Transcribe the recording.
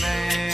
man.